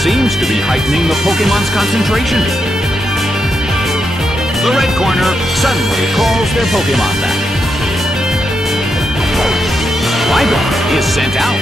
Seems to be heightening the Pokemon's concentration. The red corner suddenly calls their Pokemon back. Flygon is sent out.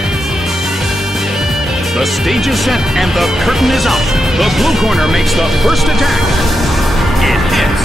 The stage is set and the curtain is up. The blue corner makes the first attack. It hits.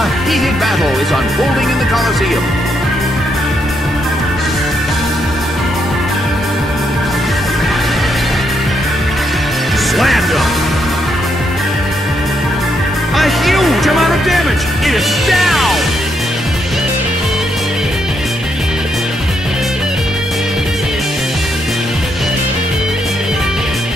A heated battle is unfolding in the Colosseum.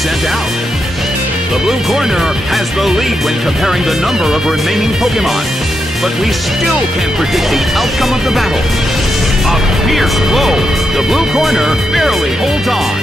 Sent out. The blue corner has the lead when comparing the number of remaining Pokemon. But we still can't predict the outcome of the battle. A fierce blow. The blue corner barely holds on.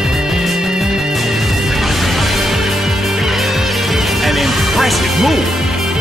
An impressive move.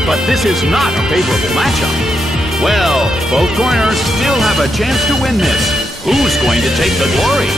But this is not a favorable matchup. Well, both corners still have a chance to win this. Who's going to take the glory?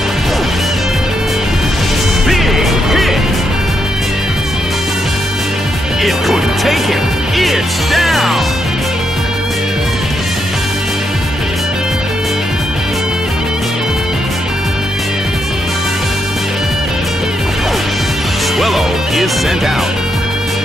Is sent out.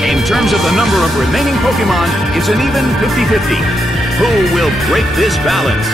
In terms of the number of remaining Pokemon, it's an even 50-50. Who will break this balance?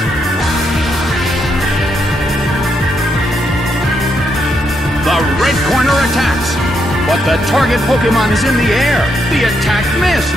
The red corner attacks, but the target Pokemon is in the air. The attack missed.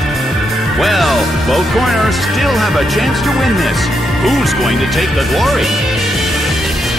Well, both corners still have a chance to win this. Who's going to take the glory?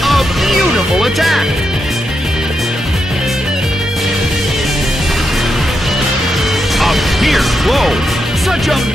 A beautiful attack!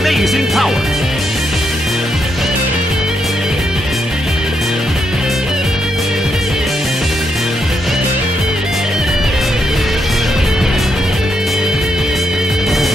Amazing power!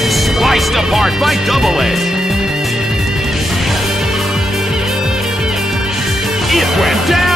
Sliced apart by Double Edge! It went down!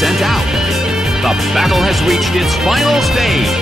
Sent out. The battle has reached its final stage.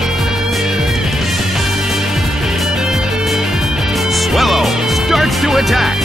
Swellow starts to attack.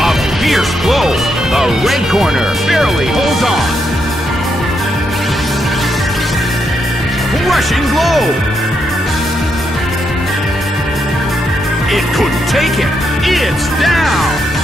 A fierce blow. The red corner barely holds on. Crushing blow. It couldn't take it. It's down.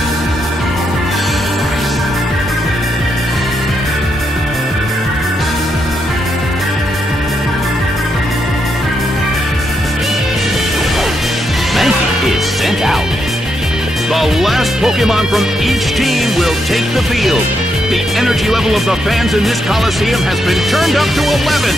The last Pokemon from each team will take the field. The energy level of the fans in this Coliseum has been turned up to 11.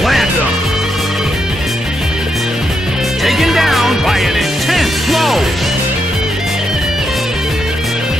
Slammed them. Taken down by an intense blow.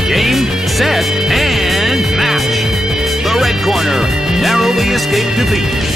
Game, set, and match. The red corner narrowly escaped defeat.